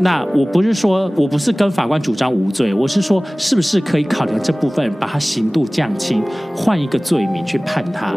那我不是说，我不是跟法官主张无罪，我是说，是不是可以考量这部分，把他刑度降轻，换一个罪名去判他？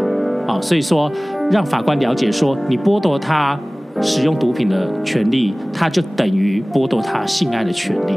啊，所以说让法官了解说，你剥夺他使用毒品的权利，他就等于剥夺他性爱的权利。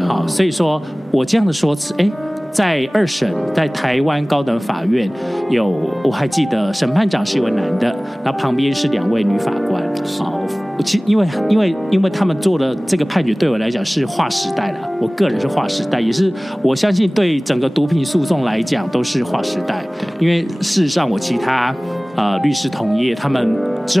好，所以说我这样的说辞，哎。在二审，在台湾高等法院有，我还记得审判长是一位男的，然后旁边是两位女法官。好，其实因为因为因为他们做的这个判决，对我来讲是划时代了。我个人是划时代，也是我相信对整个毒品诉讼来讲都是划时代。因为事实上，我其他呃律师同业，他们之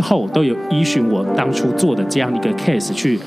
后都有依循我当初做的这样一个 case 去。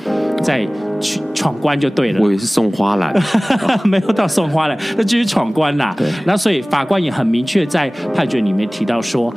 再去闯关就对了。我也是送花篮，没有到送花篮，那继续闯关啦。对，那所以法官也很明确在判决里面提到说，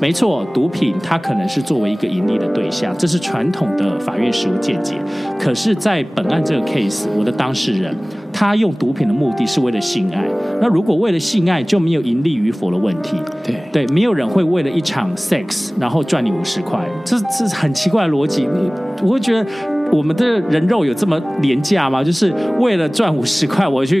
没错，毒品它可能是作为一个盈利的对象，这是传统的法院实务见解。可是，在本案这个 case，我的当事人他用毒品的目的是为了性爱。那如果为了性爱就没有盈利与否的问题？对对，没有人会为了一场 sex 然后赚你五十块，这这是很奇怪的逻辑。你我会觉得。我们的人肉有这么廉价吗？就是为了赚五十块，我去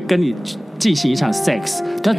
跟你进行一场 sex，但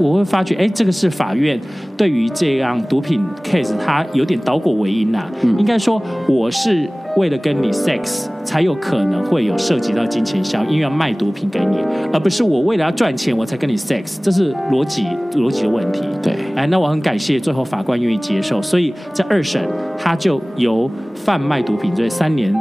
我会发觉，哎，这个是法院对于这样毒品 case，它有点倒果为因呐、啊。嗯、应该说，我是为了跟你 sex，才有可能会有涉及到金钱效应，因为要卖毒品给你，而不是我为了要赚钱我才跟你 sex，这是逻辑逻辑的问题。对，哎，那我很感谢最后法官愿意接受，所以在二审他就由贩卖毒品罪三年。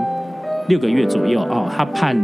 六个月左右哦，他判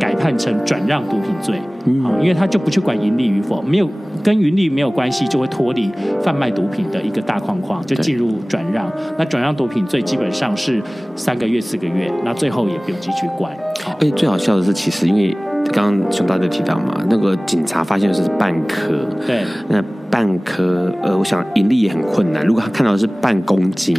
改判成转让毒品罪，嗯，因为他就不去管盈利与否，没有跟盈利没有关系，就会脱离贩卖毒品的一个大框框，就进入转让。那转让毒品罪基本上是三个月、四个月，那最后也不用继续管。哎，最好笑的是，其实因为刚刚熊大就提到嘛，那个警察发现的是半颗，对，那。半颗，呃，我想盈利也很困难。如果他看到的是半公斤，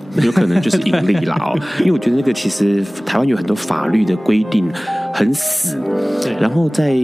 有可能就是盈利了哦。因为我觉得那个其实台湾有很多法律的规定很死，对。然后在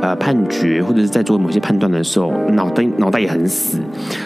呃判决或者是在做某些判断的时候，脑袋脑袋也很死。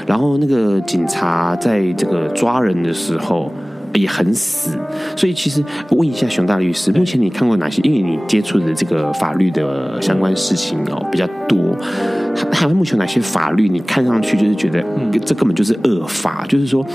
然后那个警察在这个抓人的时候。也很死，所以其实我问一下熊大律师，目前你看过哪些？因为你接触的这个法律的相关事情哦比较多，台湾目前有哪些法律你看上去就是觉得，嗯，这根本就是恶法，就是说，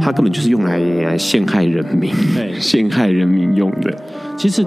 它根本就是用来陷害人民，陷害人民用的。其实。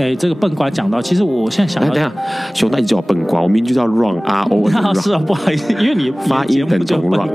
诶，这个笨瓜讲到，其实我现在想到，等下，熊大一直叫我笨瓜，我明明就叫 Run R O。是啊，不好意思，因为你发音很重，Run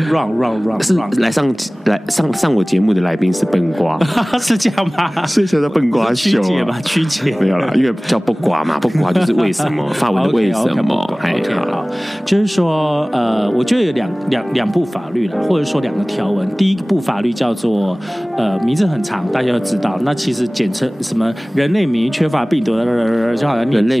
Run Run 是来上来上上我节目的来宾是笨瓜，是这样吗？是叫做笨瓜秀 曲解吧？曲解没有啦，因为叫不瓜嘛，不瓜就是为什么？发文的为什么？哎，好，就是说，呃，我觉得有两两两部法律啦，或者说两个条文。第一部法律叫做呃，名字很长，大家都知道。那其实简称什么？人类免疫缺乏病毒的，就好像人类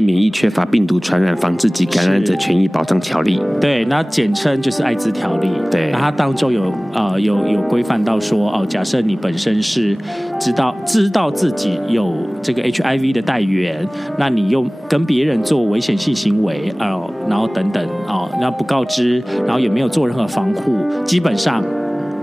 免疫缺乏病毒传染防治及感染者权益保障条例。对，那简称就是艾滋条例。对，那它当中有呃有有规范到说哦，假设你本身是知道知道自己有这个 HIV 的带源，那你又跟别人做危险性行为哦、呃，然后等等啊、呃，那不告知，然后也没有做任何防护，基本上。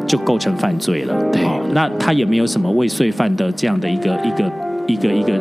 就构成犯罪了，对，那他也没有什么未遂犯的这样的一个一个一个一个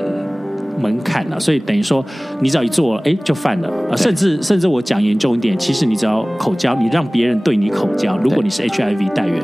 门槛了，所以等于说你只要一做，哎，就犯了。啊，甚至甚至我讲严重一点，其实你只要口交，你让别人对你口交，如果你是 HIV 带源，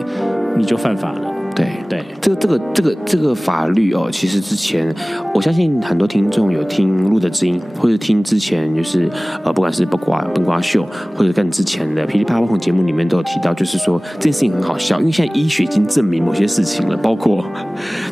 你就犯法了。对对，这个这个这个这个法律哦，其实之前我相信很多听众有听路的知音，或者听之前就是呃，不管是笨瓜笨瓜秀，或者跟之前的噼里啪啦节目里面都有提到，就是说这件事情很好笑，因为现在医学已经证明某些事情了，包括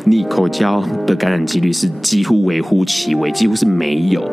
你口交的感染几率是几乎微乎其微，几乎是没有。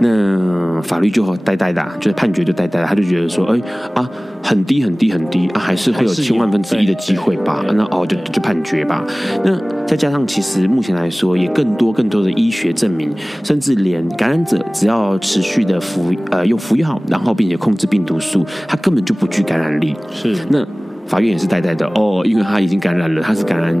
那法律就呆呆的，就是判决就呆呆的，他就觉得说，哎啊，很低很低很低啊，还是会有千万分之一的机会吧？那哦，就就判。绝吧。那再加上，其实目前来说，也更多更多的医学证明，甚至连感染者只要持续的服呃用服药，然后并且控制病毒数，他根本就不具感染力。是。那法院也是呆呆的哦，因为他已经感染了，他是感染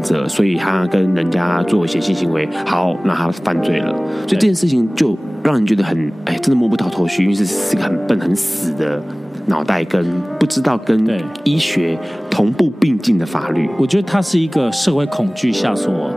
者，所以他跟人家做一些性行为，好，那他犯罪了。所以这件事情就让人觉得很哎，真的摸不到头绪，因为是是个很笨很死的。脑袋跟不知道跟医学同步并进的法律，我觉得它是一个社会恐惧下所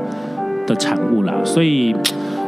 的产物啦。所以，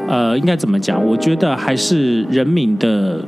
呃，应该怎么讲？我觉得还是人民的，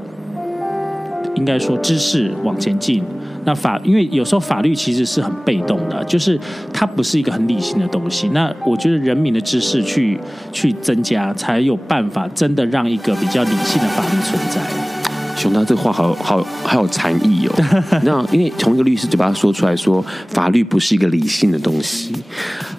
应该说知识往前进。那法，因为有时候法律其实是很被动的，就是它不是一个很理性的东西。那我觉得人民的知识去去增加，才有办法真的让一个比较理性的法律存在。熊大这话好好好有禅意哦，那因为从一个律师嘴巴说出来说，法律不是一个理性的东西，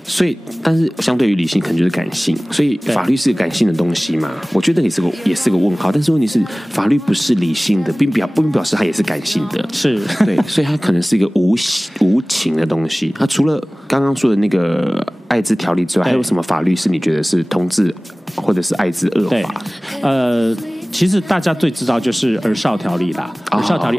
所以但是相对于理性，可能就是感性，所以法律是个感性的东西嘛？我觉得也是个也是个问号。但是问题是，法律不是理性的，并表并表示它也是感性的，是对，所以它可能是一个无无情的东西。那除了刚刚说的那个艾滋条例之外，还有什么法律是你觉得是同志或者是艾滋恶法？呃。其实大家最知道就是儿少条例啦，儿少条例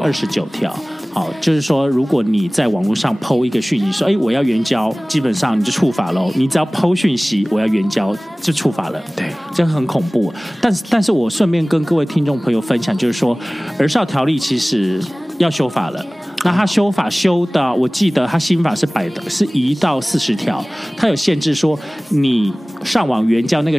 二十九条，好，就是说如果你在网络上 PO 一个讯息说，哎，我要援交，基本上你就触法喽。你只要 PO 讯息，我要援交，就触法了。对，这很恐怖。但是，但是我顺便跟各位听众朋友分享，就是说儿少条例其实要修法了。那他修法修的，我记得他新法是百的，是一到四十条，他有限制说你上网援交那个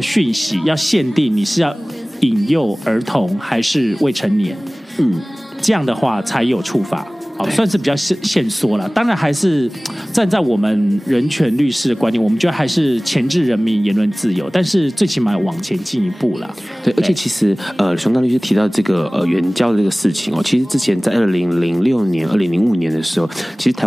讯息要限定你是要。引诱儿童还是未成年，嗯，这样的话才有处罚，好，算是比较限限缩了。当然，还是 站在我们人权律师的观点，我们觉得还是前置人民言论自由，但是最起码往前进一步了。对，而且其实呃，熊大律师提到这个呃援交的这个事情哦，其实之前在二零零六年、二零零五年的时候，其实台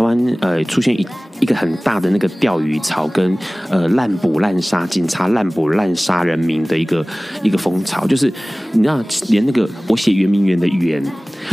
湾呃出现一。一个很大的那个钓鱼潮跟呃滥捕滥杀警察滥捕滥杀人民的一个一个风潮，就是你知道连那个我写圆明园的圆，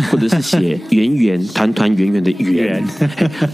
或者是写圆圆 团团圆圆的圆，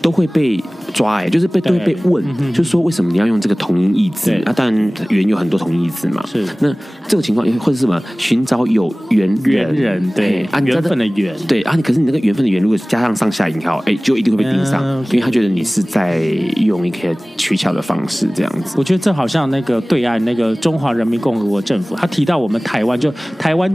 都会被抓哎，就是被都会被问，就是说为什么你要用这个同音异字啊？当然圆有很多同音异字嘛。是。那这个情况，或者是什么寻找有缘人，人对啊，缘分的缘。对啊，你可是你那个缘分的缘如果加上上下引号，哎，就一定会被盯上，因为他觉得你是在。用一些取巧的方式，这样子，我觉得这好像那个对岸那个中华人民共和国政府，他提到我们台湾，就台湾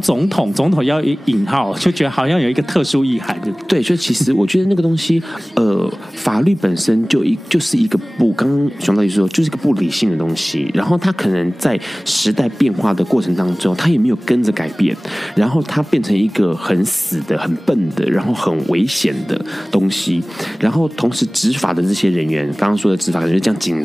总统，总统要引号，就觉得好像有一个特殊意涵，对，所以其实我觉得那个东西，呃，法律本身就一就是一个不，刚刚熊大律师说，就是一个不理性的东西。然后他可能在时代变化的过程当中，他也没有跟着改变，然后他变成一个很死的、很笨的，然后很危险的东西。然后同时执法的这些人员，刚刚说的执法人员，就像警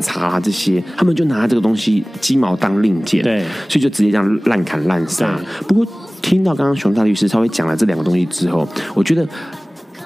察啊这些，他们就拿这个东西鸡毛当令箭，对，所以就直接这样滥砍滥杀。不过听到刚刚熊大律师稍微讲了这两个东西之后，我觉得。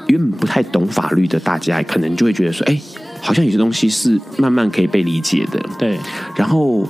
原本不太懂法律的大家，可能就会觉得说：“哎，好像有些东西是慢慢可以被理解的。”对。然后，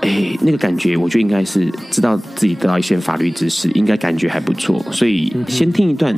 哎，那个感觉，我觉得应该是知道自己得到一些法律知识，应该感觉还不错。所以，先听一段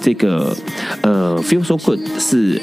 这个呃，Feel So Good 是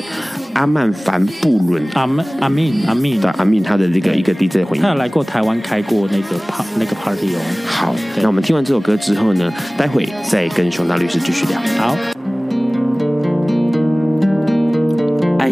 阿曼凡布伦阿曼阿敏阿敏对阿敏他的这个一个 DJ 回应，他有来过台湾开过那个 part 那个 party 哦。好，那我们听完这首歌之后呢，待会再跟熊大律师继续聊。好。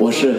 我是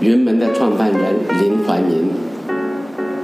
云门的创办人林怀民。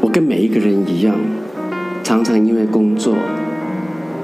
我跟每一个人一样，常常因为工作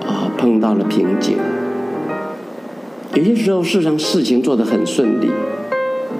啊碰到了瓶颈。有些时候，事实上事情做得很顺利，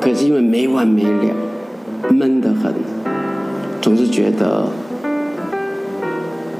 可是因为没完没了，闷得很，总是觉得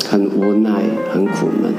很无奈、很苦闷。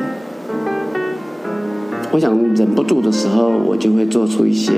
我想忍不住的时候，我就会做出一些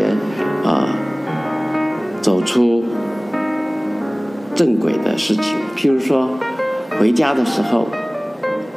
啊。走出正轨的事情，譬如说回家的时候，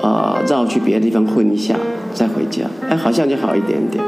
呃，绕去别的地方混一下再回家，哎，好像就好一点点。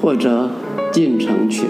或者进城去，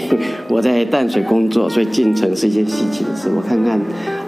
我在淡水工作，所以进城是一件稀奇的事。我看看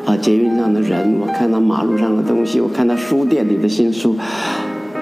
啊，捷运上的人，我看到马路上的东西，我看到书店里的新书，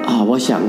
啊，我想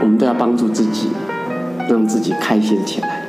我们都要帮助自己，让自己开心起来。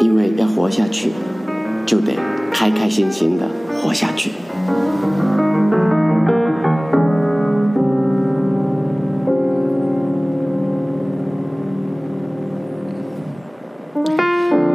因为要活下去，就得开开心心的活下去。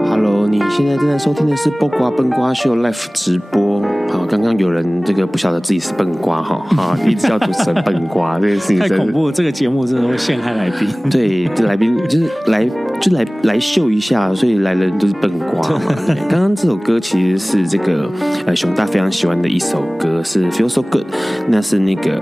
Hello，你现在正在收听的是《播瓜笨瓜秀》Live 直播。好，刚刚有人这个不晓得自己是笨瓜哈，哈，一直叫主持人笨瓜，这个事情太恐怖。这个节目真的会陷害来宾。对，这来宾就是来就来来秀一下，所以来的人都是笨瓜嘛。刚刚这首歌其实是这个呃熊大非常喜欢的一首歌，是 Feel So Good，那是那个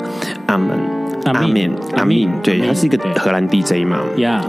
阿门。阿面，阿面，对，他是一个荷兰 DJ 嘛，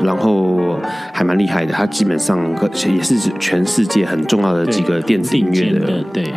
然后还蛮厉害的。他基本上也是全世界很重要的几个电子音乐的对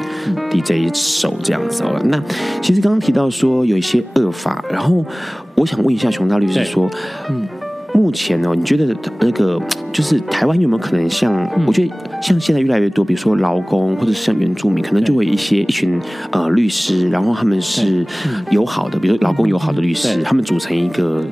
DJ 手这样子哦。那其实刚刚提到说有一些恶法，然后我想问一下熊大律师说，嗯。目前呢，你觉得那个就是台湾有没有可能像？我觉得像现在越来越多，比如说劳工或者是像原住民，可能就会一些一群呃律师，然后他们是友好的，比如说劳工友好的律师，他们组成一个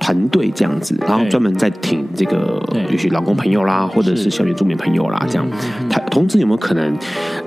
团队这样子，然后专门在挺这个也许劳工朋友啦，或者是小原住民朋友啦这样。台同时有没有可能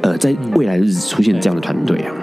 呃在未来的日子出现这样的团队啊？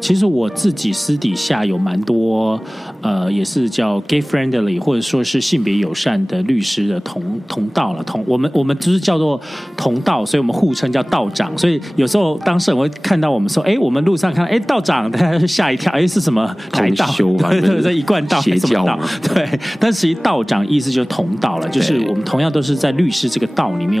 其实我自己私底下有蛮多，呃，也是叫 gay friendly 或者说是性别友善的律师的同同道了，同我们我们就是叫做同道，所以我们互称叫道长。所以有时候当事人会看到我们说，哎，我们路上看到，哎，道长，大家就吓一跳，哎，是什么台道？对对对，一贯道还是什么道？对，但实际道长意思就是同道了，就是我们同样都是在律师这个道里面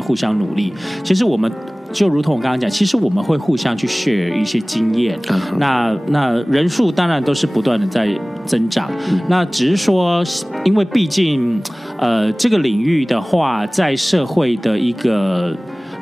互相努力。其实我们。就如同我刚刚讲，其实我们会互相去 share 一些经验，那那人数当然都是不断的在增长。那只是说，因为毕竟呃这个领域的话，在社会的一个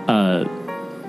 呃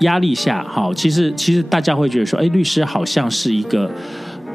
压力下，好，其实其实大家会觉得说，哎，律师好像是一个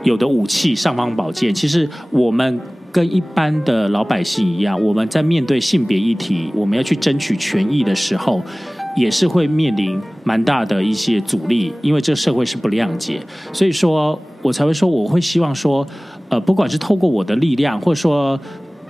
有的武器，尚方宝剑。其实我们跟一般的老百姓一样，我们在面对性别议题，我们要去争取权益的时候。也是会面临蛮大的一些阻力，因为这社会是不谅解，所以说我才会说，我会希望说，呃，不管是透过我的力量，或者说，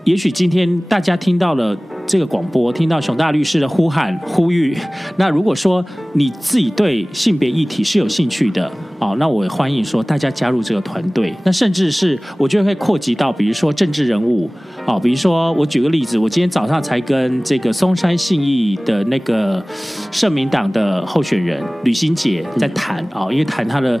也许今天大家听到了这个广播，听到熊大律师的呼喊呼吁，那如果说你自己对性别议题是有兴趣的，哦，那我欢迎说大家加入这个团队。那甚至是我觉得会扩及到，比如说政治人物，哦，比如说我举个例子，我今天早上才跟这个松山信义的那个社民党的候选人吕欣姐在谈、哦，因为谈他的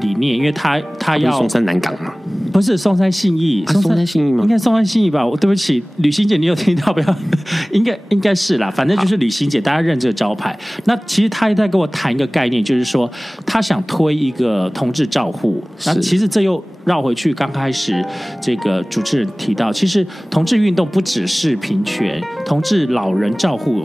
理念，因为他他要松山南港嘛，不是松山信义，啊、松山信义吗？应该松山信义吧？我对不起，旅行姐，你有听到不要？应该应该是啦，反正就是旅行姐，大家认这个招牌。那其实他也在跟我谈一个概念，就是说他想推一个同志照护。那其实这又。绕回去，刚开始这个主持人提到，其实同志运动不只是平权，同志老人照护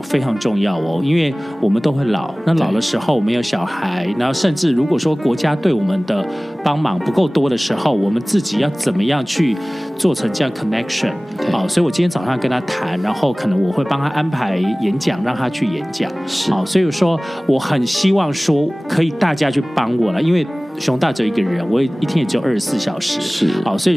非常重要哦，因为我们都会老，那老的时候没有小孩，然后甚至如果说国家对我们的帮忙不够多的时候，我们自己要怎么样去做成这样 connection？好，所以我今天早上跟他谈，然后可能我会帮他安排演讲，让他去演讲。是，好，所以说我很希望说可以大家去帮我了，因为。熊大只有一个人，我一天也只有二十四小时，是好，所以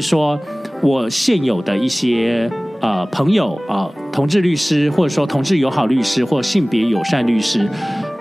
说我现有的一些呃朋友啊、呃，同志律师或者说同志友好律师或性别友善律师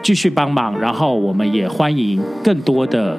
继续帮忙，然后我们也欢迎更多的。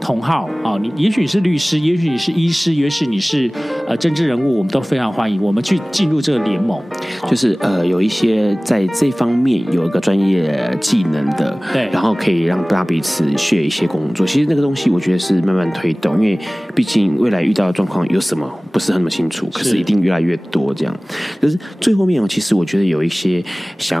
同好啊，你也许你是律师，也许你是医师，也许你是呃政治人物，我们都非常欢迎我们去进入这个联盟。就是呃有一些在这方面有一个专业技能的，对，然后可以让大家彼此学一些工作。其实那个东西我觉得是慢慢推动，因为毕竟未来遇到的状况有什么不是很清楚，可是一定越来越多这样。可是最后面哦，其实我觉得有一些想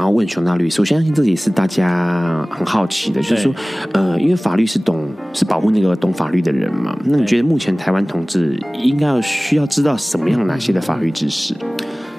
要问熊大律师，我相信这也是大家很好奇的，就是说呃，因为法律是懂是保护那个。懂法律的人嘛？那你觉得目前台湾同志应该要需要知道什么样哪些的法律知识？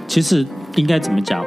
其实应该怎么讲？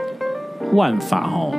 万法哦，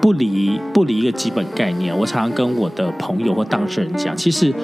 不离不离一个基本概念。我常常跟我的朋友或当事人讲，其实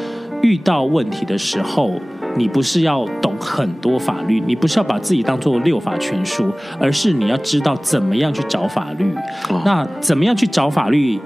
遇到问题的时候，你不是要懂很多法律，你不是要把自己当做六法全书，而是你要知道怎么样去找法律。哦、那怎么样去找法律？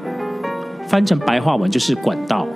翻成白话文就是管道。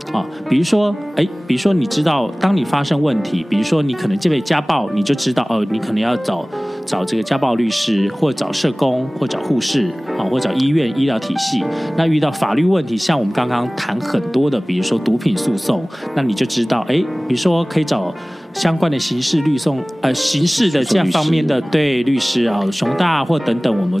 啊，比如说，哎，比如说，你知道，当你发生问题，比如说你可能这位家暴，你就知道，哦，你可能要找找这个家暴律师，或找社工，或找护士，啊，或找医院医疗体系。那遇到法律问题，像我们刚刚谈很多的，比如说毒品诉讼，那你就知道，哎，比如说可以找。相关的刑事律讼，呃，刑事的这样方面的对律师啊，熊大或等等，我们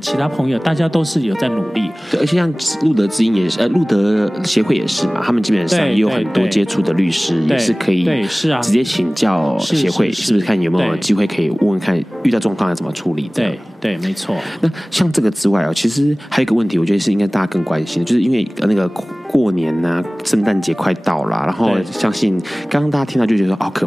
其他朋友，大家都是有在努力。对，而且像路德之音也是，呃，路德协会也是嘛，他们基本上也有很多接触的律师，也是可以，对，是啊，直接请教协会，是不是看有没有机会可以问问看，遇到状况要怎么处理？对，对，没错。那像这个之外哦，其实还有一个问题，我觉得是应该大家更关心的，就是因为那个。过年呐、啊，圣诞节快到了，然后相信刚刚大家听到就觉得说哦可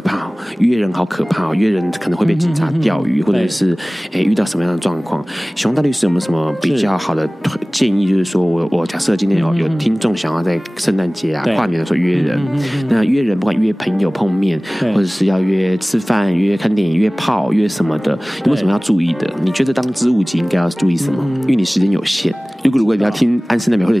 怕哦，约人好可怕哦，约人可能会被警察钓鱼，嗯嗯嗯、或者是诶遇到什么样的状况？熊大律师有没有什么比较好的建议？就是说我我假设今天有有听众想要在圣诞节啊、跨年的时候约人，嗯嗯嗯、那约人不管约朋友碰面，或者是要约吃饭、约看电影、约炮、约什么的，有没有什么要注意的？你觉得当之务级应该要注意什么？因为你时间有限，如果如果你要听安室奈美惠的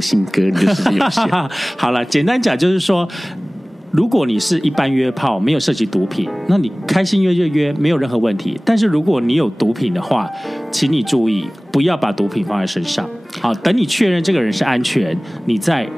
新歌，你就时间有限。好了，简单讲就是说，如果你是一般约炮，没有涉及毒品，那你开心约就约，没有任何问题。但是如果你有毒品的话，请你注意，不要把毒品放在身上。好，等你确认这个人是安全，你再。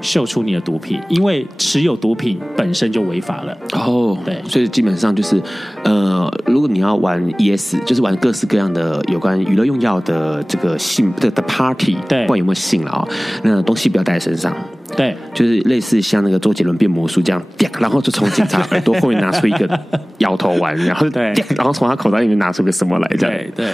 秀出你的毒品，因为持有毒品本身就违法了。哦，对，所以基本上就是，呃，如果你要玩 ES，就是玩各式各样的有关娱乐用药的这个性的的 party，对，不管有没有性了啊，那东西不要带在身上。对，就是类似像那个周杰伦变魔术这样，然后就从警察耳朵后面拿出一个 摇头丸，然后对，然后从他口袋里面拿出个什么来，这样，对，对，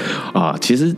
啊，其实。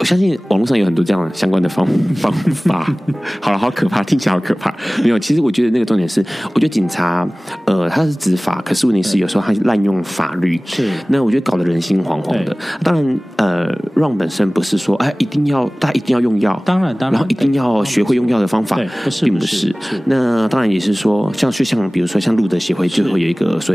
我相信网络上有很多这样相关的方 方法。好了，好可怕，听起来好可怕。没有，其实我觉得那个重点是，我觉得警察，呃，他是执法，可是问题是有时候他滥用法律。是。那我觉得搞得人心惶惶的。当然，呃，Ron 本身不是说，哎，一定要大家一定要用药。当然，当然。然后一定要学会用药的方法。不是，并不是。那当然也是说，像就像比如说像路德协会就会有一个所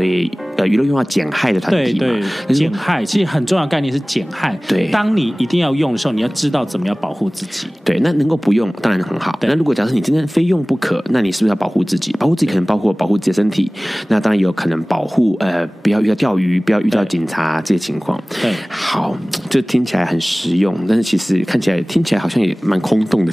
谓呃娱乐用药减害的团体嘛。减害其实很重要的概念是减害。对。当你一定要用的时候。你要知道怎么样保护自己。对，那能够不用当然很好。那如果假设你今天非用不可，那你是不是要保护自己？保护自己可能包括保护自己的身体，那当然也有可能保护呃不要遇到钓鱼，不要遇到警察这些情况。对，好，就听起来很实用，但是其实看起来听起来好像也蛮空洞的。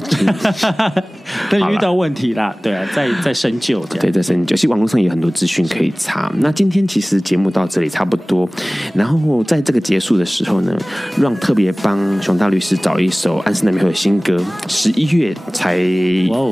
但遇到问题啦，对啊，在在深究这样，对，在深究。其实网络上也有很多资讯可以查。那今天其实节目到这里差不多，然后在这个结束的时候呢，让特别帮熊大律师找一首安室奈美惠的新歌，十一月才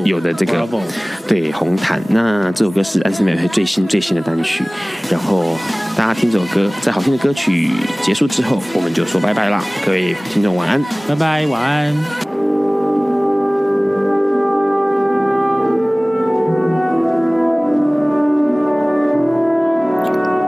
有的这个、wow, 对红毯。那这首歌是安室奈美惠最新最新的单曲。然后大家听这首歌，在好听的歌曲结束之后，我们就说拜拜啦，各位听众晚安，拜拜，晚安。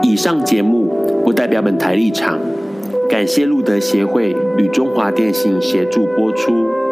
以上节目不代表本台立场，感谢路德协会与中华电信协助播出。